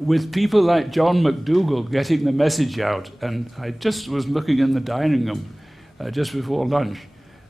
with people like John McDougall getting the message out, and I just was looking in the dining room uh, just before lunch,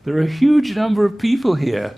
there are a huge number of people here.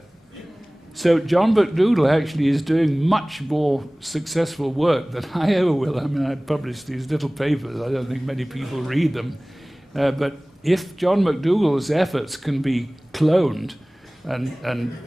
So John McDougall actually is doing much more successful work than I ever will. I mean, I publish these little papers. I don't think many people read them. Uh, but if John McDougall's efforts can be cloned and, and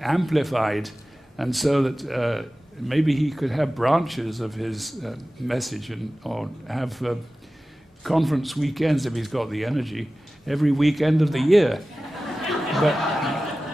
amplified, and so that uh, maybe he could have branches of his uh, message and, or have uh, conference weekends if he's got the energy every weekend of the year. but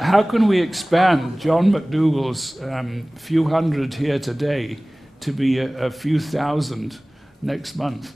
how can we expand John McDougall's um, few hundred here today to be a, a few thousand next month?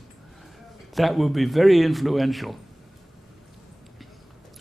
That will be very influential.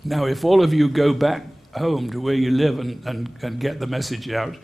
Now, if all of you go back home to where you live and, and, and get the message out,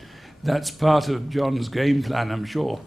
that's part of John's game plan, I'm sure.